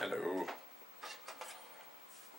Hello.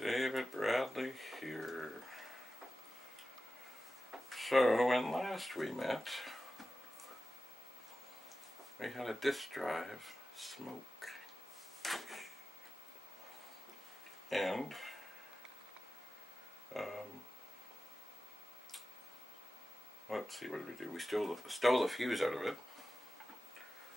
David Bradley here. So, when last we met, we had a disk drive smoke. And, um, let's see, what did we do? We stole, stole a fuse out of it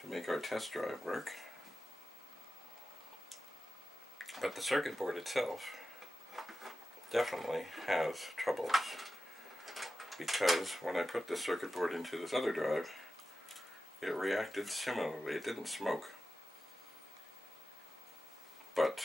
to make our test drive work. But the circuit board itself definitely has troubles because when I put this circuit board into this other drive it reacted similarly. It didn't smoke but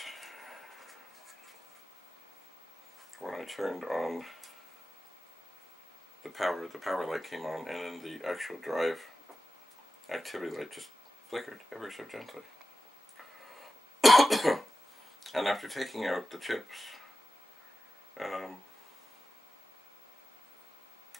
when I turned on the power, the power light came on and then the actual drive activity light just flickered ever so gently. And after taking out the chips, um,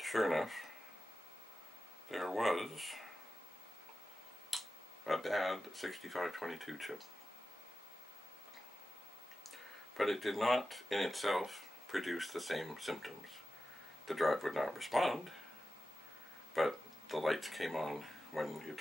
sure enough, there was a bad 6522 chip. But it did not in itself produce the same symptoms. The drive would not respond, but the lights came on when you.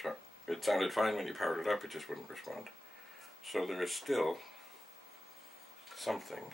It sounded fine when you powered it up, it just wouldn't respond. So there is still something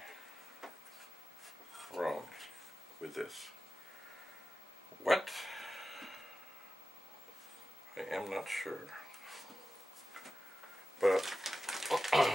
wrong with this. What? I am not sure. But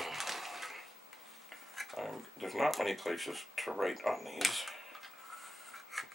there's not many places to write on these.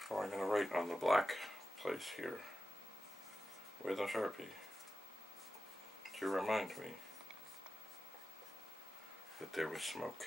So I'm going to write on the black place here with a Sharpie to remind me that there was smoke.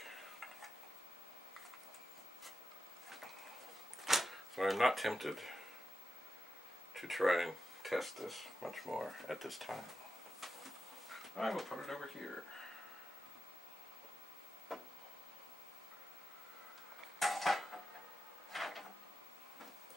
I'm not tempted to try and test this much more at this time. I will put it over here.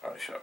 I shall.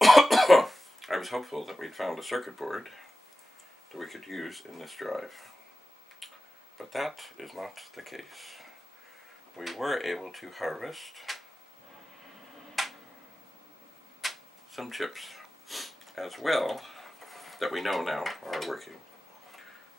I was hopeful that we'd found a circuit board that we could use in this drive. But that is not the case. We were able to harvest some chips as well that we know now are working.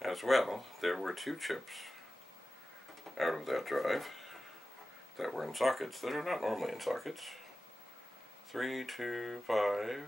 As well, there were two chips out of that drive that were in sockets that are not normally in sockets. 325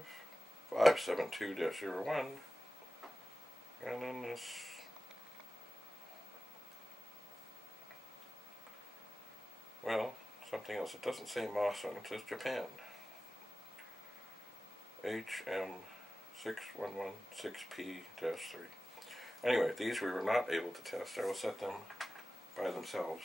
572-01 and then this. Well something else. It doesn't say MOS on it says Japan HM6116P-3. Anyway, these we were not able to test. I will set them by themselves.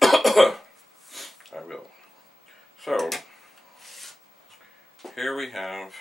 I will. So, here we have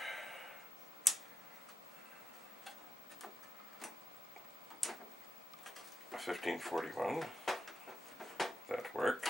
a 1541 that works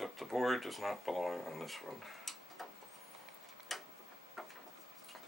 except the board does not belong on this one.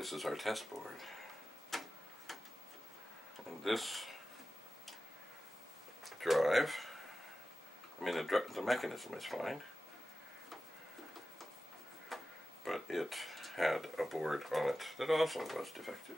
This is our test board. And this drive, I mean the, the mechanism is fine, but it had a board on it that also was defective.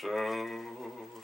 So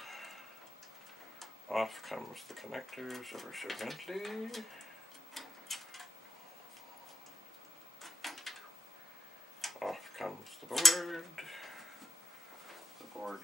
off comes the connectors ever so gently.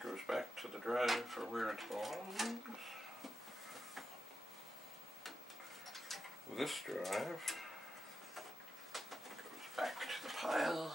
goes back to the drive for where it belongs. This drive goes back to the pile.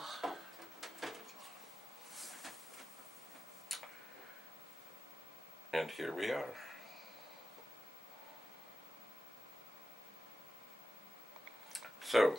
And here we are. So,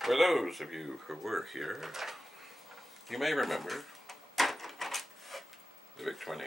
for those of you who were here, you may remember the VIC-20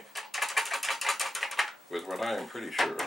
with what I am pretty sure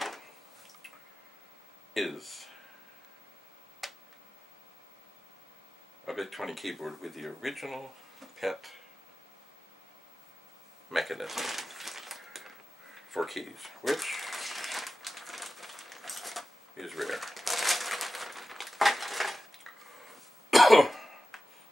is a VIC-20 keyboard with the original PET mechanism for keys, which is rare.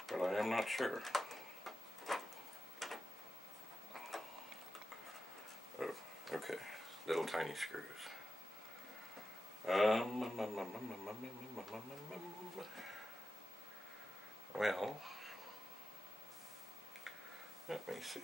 but I am not sure. Oh, okay. Little tiny screws. Um, well, let me see.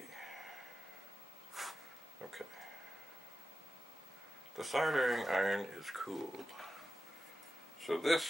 Okay. The soldering iron is cooled. So this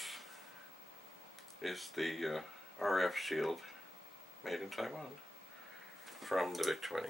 is the uh, RF shield made in Taiwan from the VIC-20.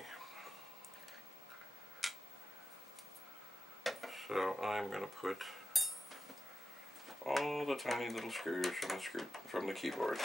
So I'm going to put all the tiny little screws from the screw from the keyboard.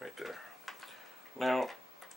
Right there. Now,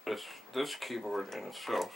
this this keyboard in itself,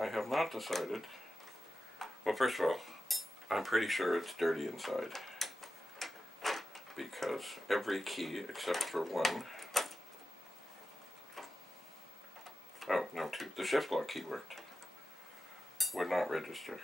I have not decided. Well, first of all, I'm pretty sure it's dirty inside because every key except for one Oh, no, two. The shift lock key worked. Would not register.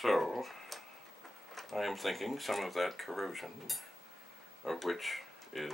So, I am thinking some of that corrosion, of which is,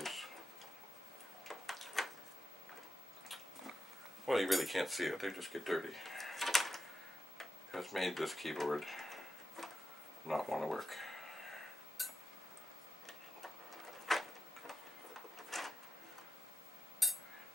well, you really can't see it, they just get dirty, has made this keyboard not want to work.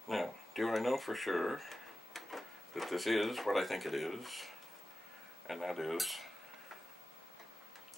Now, do I know for sure that this is what I think it is, and that is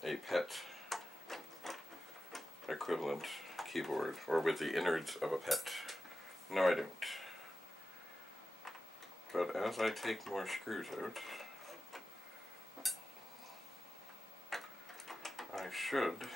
a PET equivalent keyboard, or with the innards of a PET. No, I don't. But as I take more screws out, I should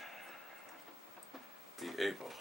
be able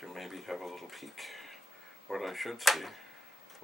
to maybe have a little peek what I should see.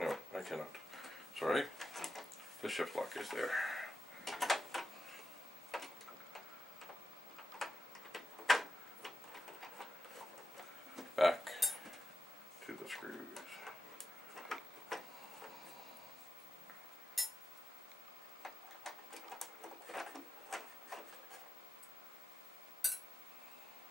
No, I cannot. Sorry. The shift lock is there. Back to the screws.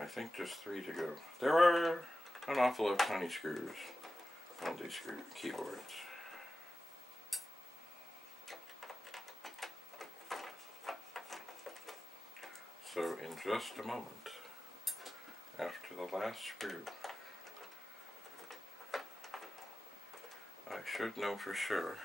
I think just three to go. There are an awful lot of tiny screws on these screw keyboards. So in just a moment, after the last screw, I should know for sure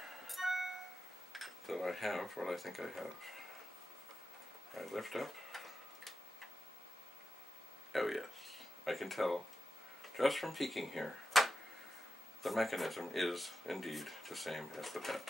that I have what I think I have. I lift up Oh yes, I can tell just from peeking here the mechanism is indeed the same as the PET.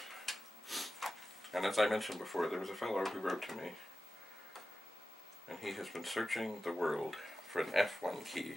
And as I mentioned before, there was a fellow who wrote to me and he has been searching the world for an F1 key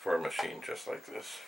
for a machine just like this.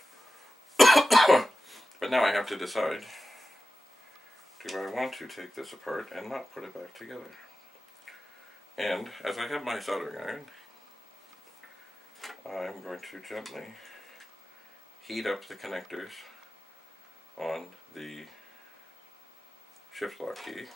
but now I have to decide, do I want to take this apart and not put it back together? And as I have my soldering iron, I'm going to gently heat up the connectors on the shift lock key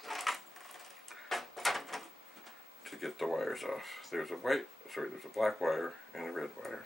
to get the wires off. There's a white, sorry, there's a black wire and a red wire.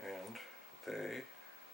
And they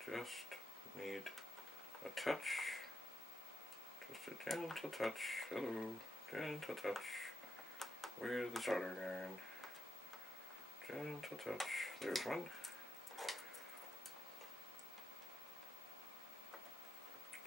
just need a touch, just a gentle touch, hello, gentle touch with the soldering iron. Gentle touch. There's one.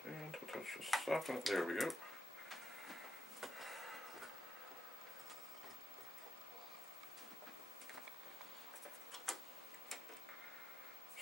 Gentle touch. Just soften. There we go.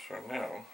So now,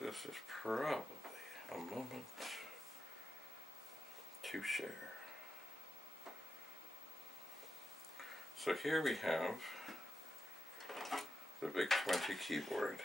this is probably a moment to share. So here we have the Big 20 keyboard.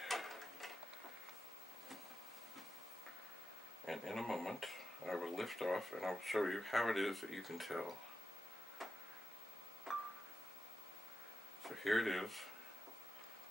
And in a moment, I will lift off and I'll show you how it is that you can tell. So here it is,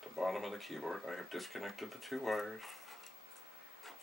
the bottom of the keyboard. I have disconnected the two wires.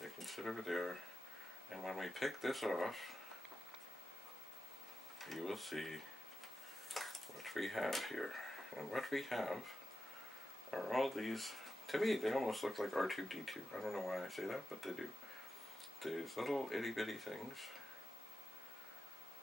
You can sit over there. And when we pick this off, you will see what we have here. And what we have are all these, to me they almost look like R2-D2. I don't know why I say that, but they do. These little itty bitty things.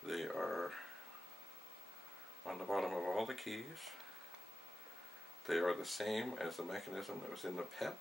They are on the bottom of all the keys. They are the same as the mechanism that was in the PET,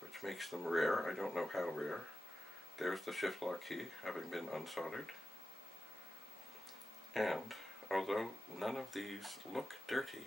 which makes them rare. I don't know how rare. There's the shift lock key, having been unsoldered. And, although none of these look dirty,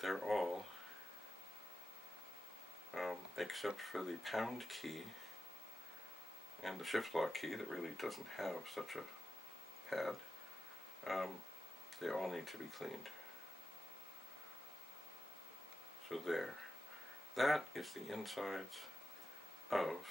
they're all, um, except for the pound key and the shift lock key that really doesn't have such a pad, um, they all need to be cleaned. So there. That is the insides of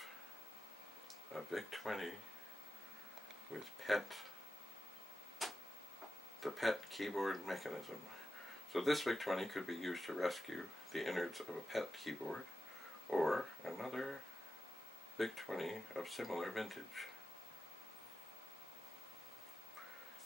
a VIC-20 with PET, the PET keyboard mechanism. So this VIC-20 could be used to rescue the innards of a PET keyboard or another VIC-20 of similar vintage.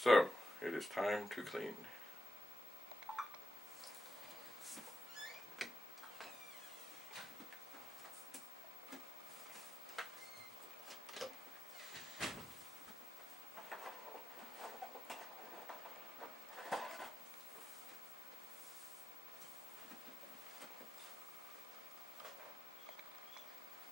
So, it is time to clean.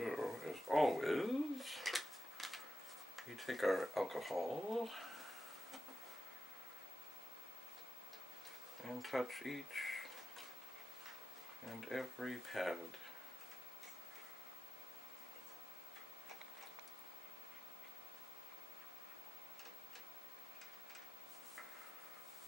So, as always, we take our alcohol and touch each and every pad.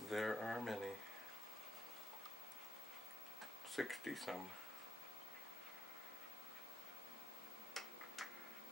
There are many, sixty some.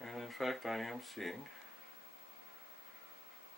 And in fact I am seeing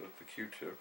that the Q-tip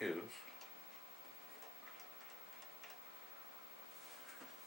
is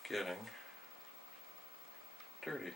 getting dirty.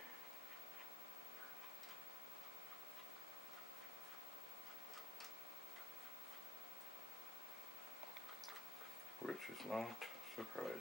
Which is not surprising.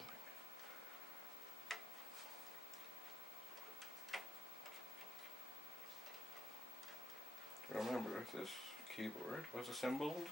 Remember, this keyboard was assembled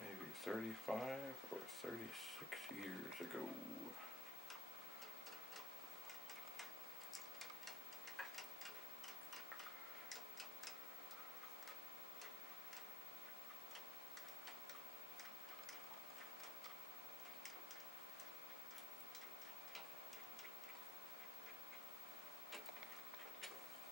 maybe 35 or 36 years ago.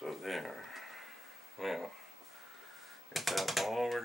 So there. Now,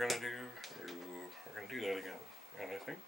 we're gonna do? We're gonna do that again. And I think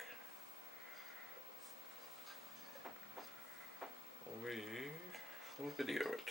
we will video it.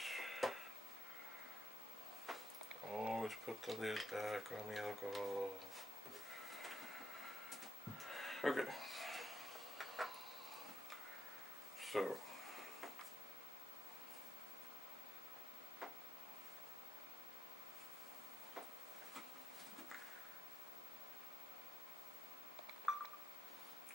Always put the lid back on the alcohol. Okay. So,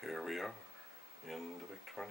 here we are in the VIC-20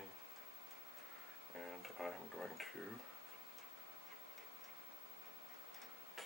and I'm going to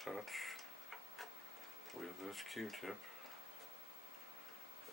touch with this Q-tip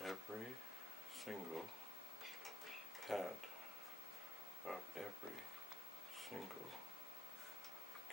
every single pad of every single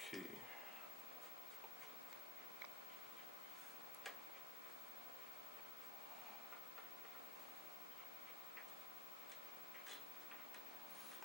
key.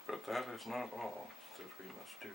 But that is not all that we must do.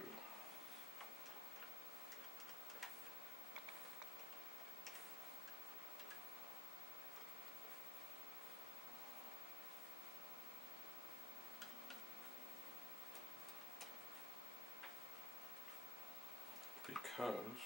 because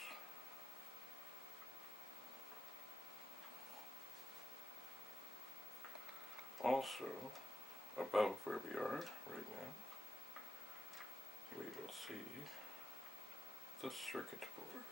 also above where we are right now we will see the circuit board.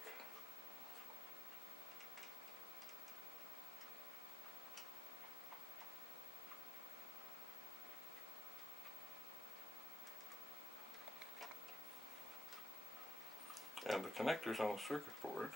And the connectors on the circuit board,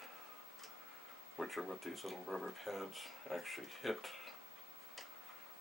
which are what these little rubber pads actually hit,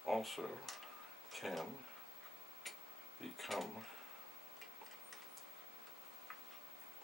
also can become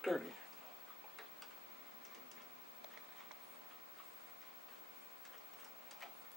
dirty.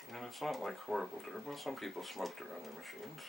And it's not like horrible dirt. Well, some people smoked around their machines.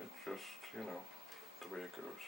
It's just, you know, the way it goes.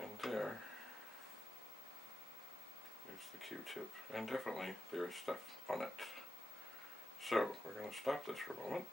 And there is the Q-tip. And definitely there is stuff on it. So, we're going to stop this for a moment.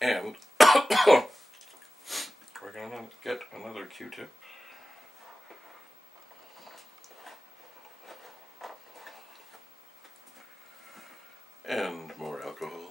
And we're going to get another Q-tip. And more alcohol.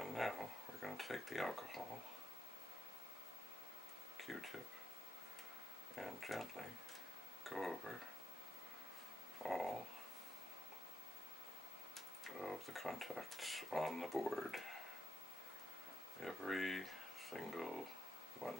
And now we're going to take the alcohol Q-tip and gently go over all of the contacts on the board. Every single one.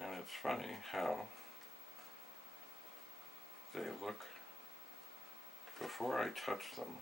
And it's funny how look, before I touch them,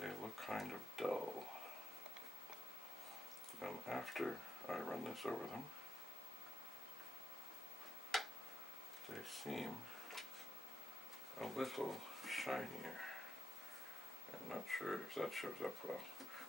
they look kind of dull. And after I run this over them, they seem a little shinier. I'm not sure if that shows up well.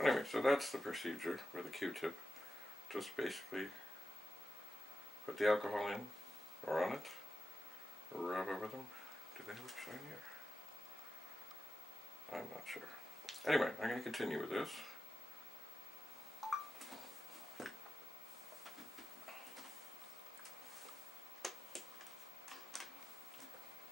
Anyway, so that's the procedure with Q-tip. Just basically put the alcohol in, or on it, rub over them. Do they look shinier? I'm not sure. Anyway, I'm going to continue with this.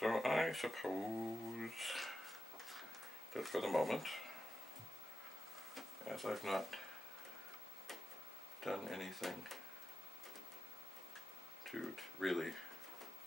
So I suppose that for the moment, as I've not done anything to really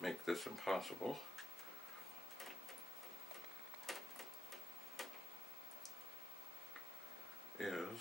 make this impossible, is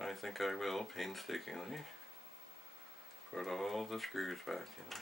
I think I will painstakingly put all the screws back in.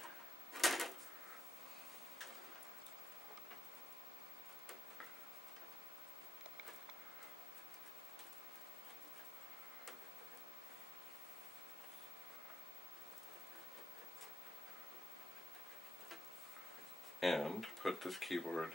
And this keyboard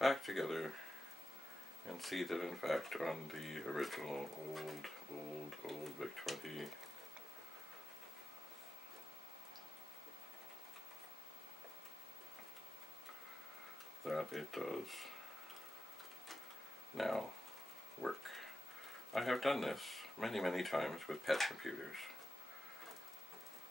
back together and see that in fact on the original old, old, old VIC-20 that it does now work. I have done this many, many times with pet computers.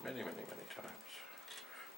Many, many, many times.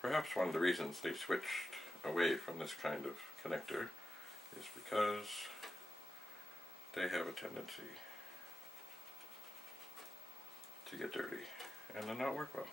Perhaps one of the reasons they switched away from this kind of connector is because they have a tendency to get dirty and then not work well.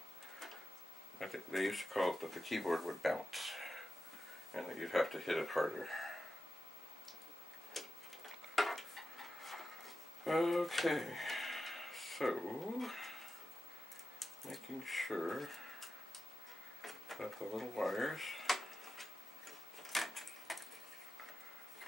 I think they used to call it that the keyboard would bounce and that you'd have to hit it harder. Okay, so making sure that the little wires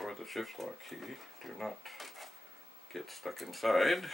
or the shift lock key do not get stuck inside.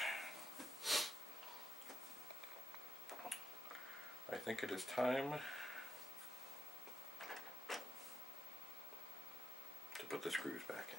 I think it is time to put the screws back in.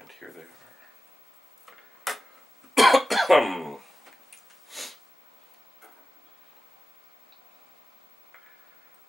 And here they are.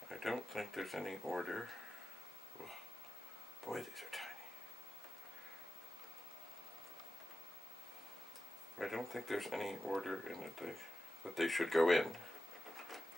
I don't think there's any order. Boy, these are tiny. I don't think there's any order in it they, that they should go in.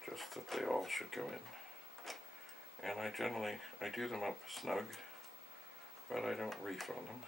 Just that they all should go in. And I generally, I do them up snug, but I don't reef on them.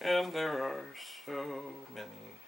And there are so many.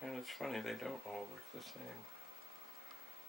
And it's funny, they don't all look the same.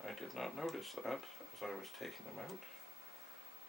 I did not notice that as I was taking them out.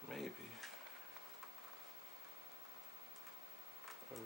Maybe. Oh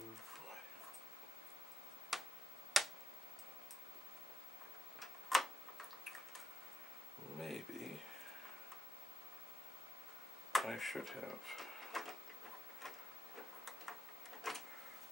boy. Maybe I should have.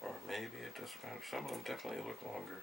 Or maybe it doesn't matter. Some of them definitely look longer.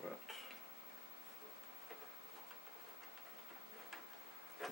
But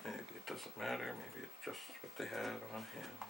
maybe it doesn't matter. Maybe it's just what they had on hand.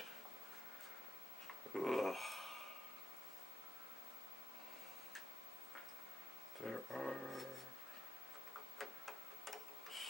Ugh. There are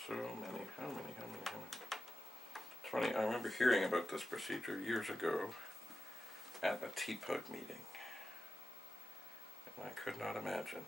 so many. How many? How many? How many? It's funny. I remember hearing about this procedure years ago at a TPUG meeting, and I could not imagine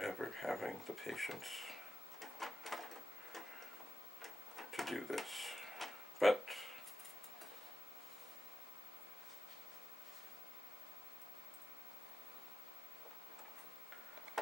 ever having the patience to do this. But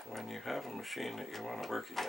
when you have a machine that you want to work again,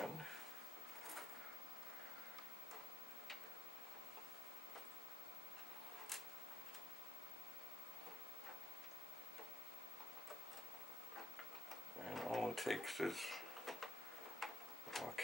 and all it takes is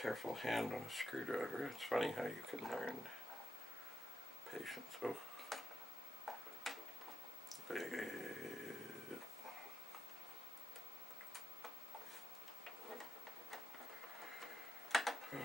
careful hand on a screwdriver. It's funny how you can learn patience. Oh.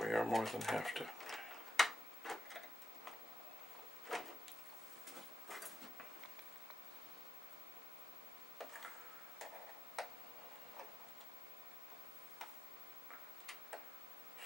We are more than half done.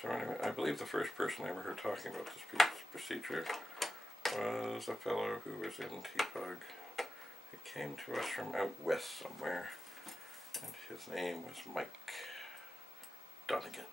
So anyway, I believe the first person I ever heard talking about this procedure was a fellow who was in TPUG. He came to us from out west somewhere, and his name was Mike Donegan.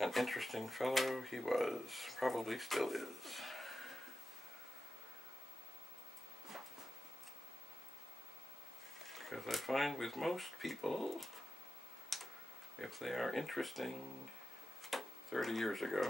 An interesting fellow he was, probably still is. I find with most people, if they are interesting 30 years ago,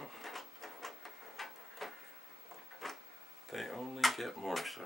they only get more so.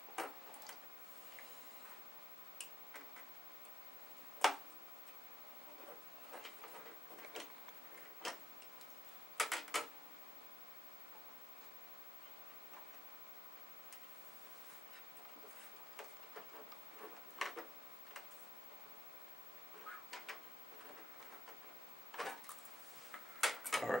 All right.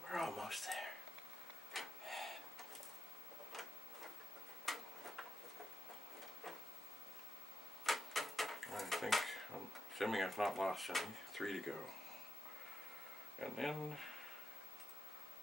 We're almost there. I think, I'm assuming I've not lost any, three to go. And then,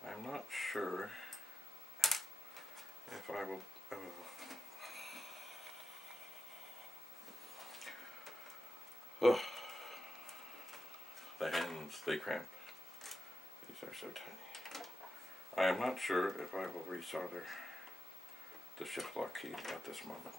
I'm not sure if I will, uh, Ugh. The hands, they cramp. These are so tiny. I am not sure if I will resolder the shift lock key at this moment.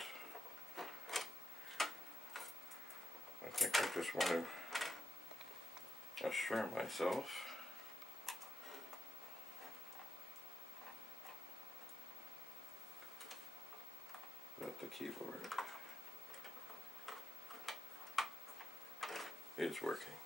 I think I just want to assure myself that the keyboard is working.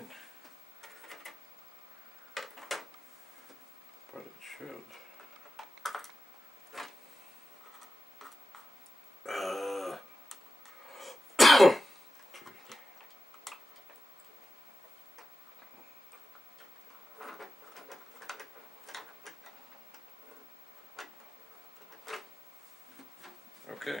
Okay.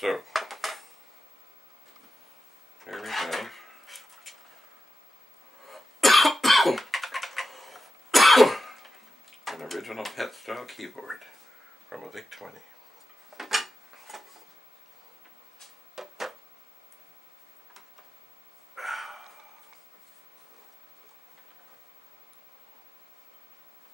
So, here we have an original pet style keyboard from a VIC-20.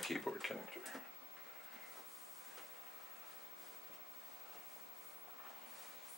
Keyboard connector.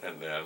And then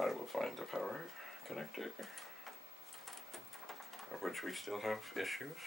I will find the power connector, of which we still have issues.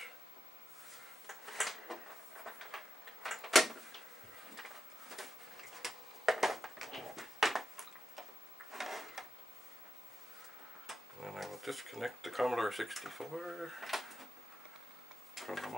And then I will disconnect the Commodore 64 from the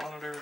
monitor.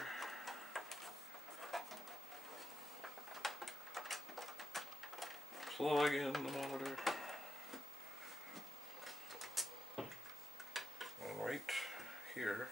Plug in the monitor. And right here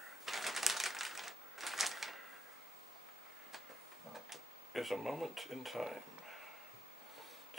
is a moment in time.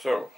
So,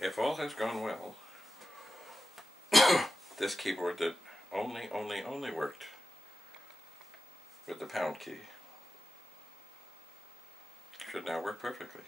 if all has gone well, this keyboard that only, only, only worked with the pound key should now work perfectly.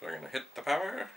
So I'm going to hit the power.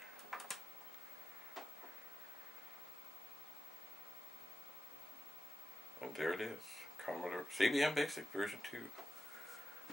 And there it is. Commodore CBM Basic version 2.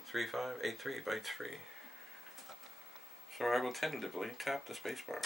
3583 bytes free. So I will tentatively tap the spacebar.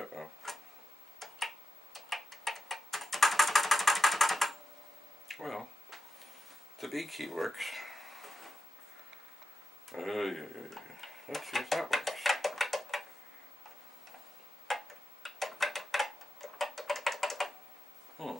Uh-oh. Well, key works. Uh. Let's if that works. Hmm.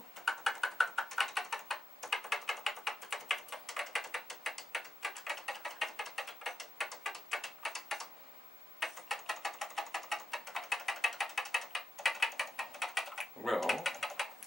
Well,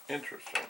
interesting.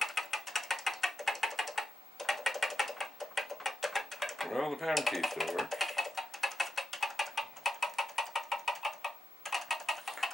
Well, the pound works.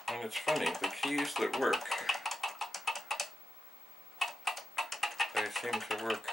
And it's funny, the keys that work, they seem to work.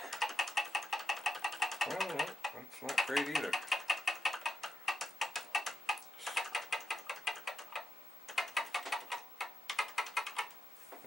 Well, that's not great either.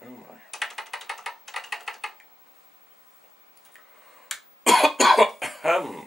Oh my. Um.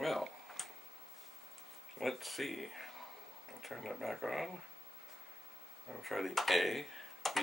Well, let's see. I'll turn that back on. The A, B,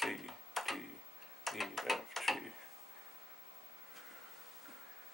C, D, E, F, G.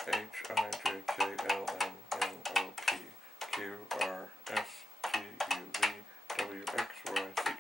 H I J K L M N O P Q R S T U V W X Y Z.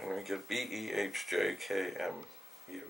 And we get B E H J K M U.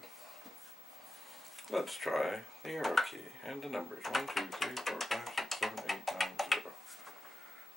Let's try the arrow key and the numbers 1, 2, 3, 4, 5, 6, 7, 8, 9, 0.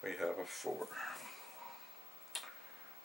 We have a 4.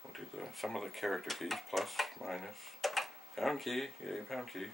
We'll do the some of the character keys, plus, minus, pound key, yay, pound key.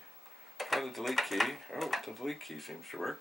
Try the delete key. Oh, the delete key seems to work.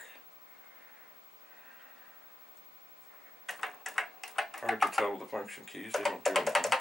Hard to tell the function keys, they don't do anything.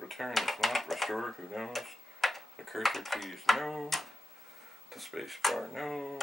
Return is not, restore, who knows. The cursor keys, no. The space bar, no.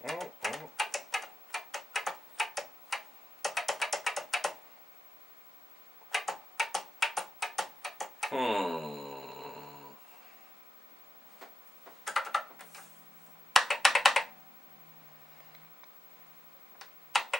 Hmm.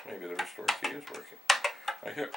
Maybe the restore key is working. I hit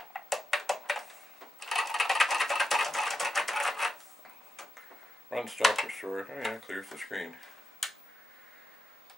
run stop restore. Oh yeah, clears the screen.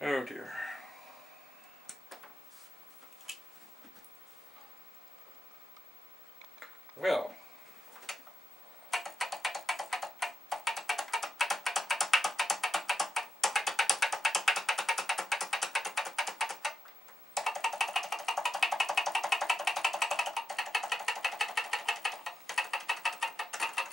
Oh dear.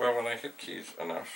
Well when I hit keys enough,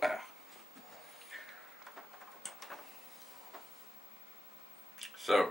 ah. So,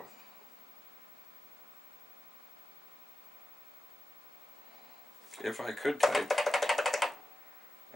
if I could type,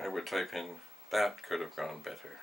I would type in, that could have gone better.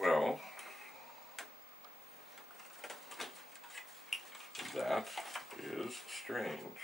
well, that is strange.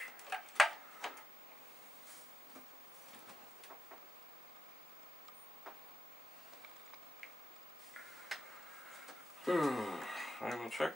I will check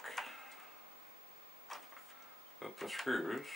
that the screws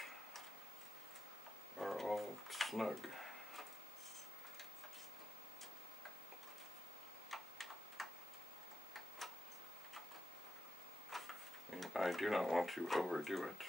are all snug. I, I do not want to overdo it.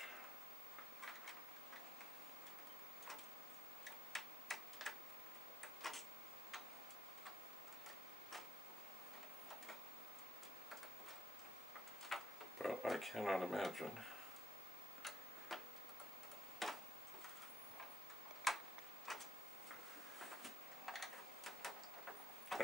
But I cannot imagine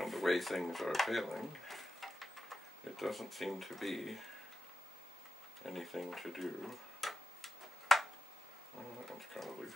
and the way things are failing, it doesn't seem to be anything to do. That one's kind of loose.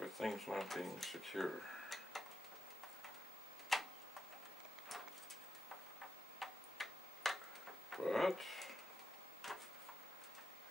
With things not being secure. But,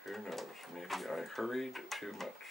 who knows, maybe I hurried too much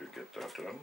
to get that done.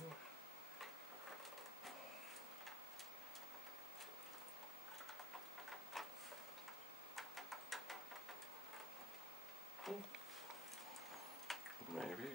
Maybe.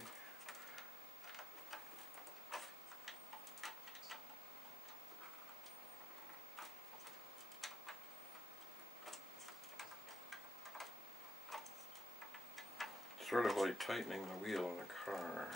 Sort of like tightening the wheel in a car,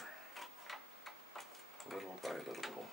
little by little,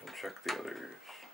and check the others.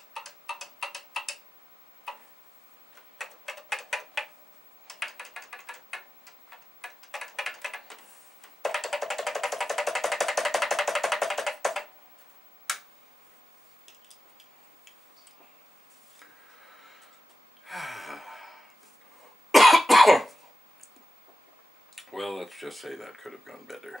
Just say that could have gone better.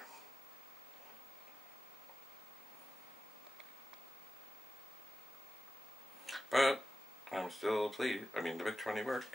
But I'm still pleased. I mean, the Vic 20 works.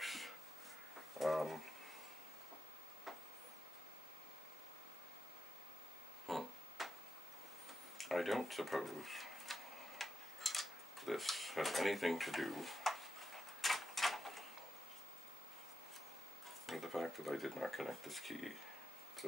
Um, hmm. I don't suppose this has anything to do with the fact that I did not connect this key to...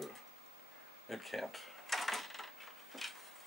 It can't.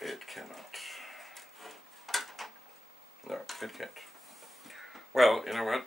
It cannot. No, it can't. Well, you know what?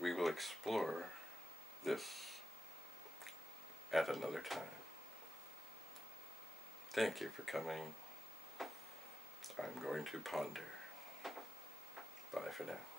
We will explore this at another time. Thank you for coming. I'm going to ponder. Bye for now.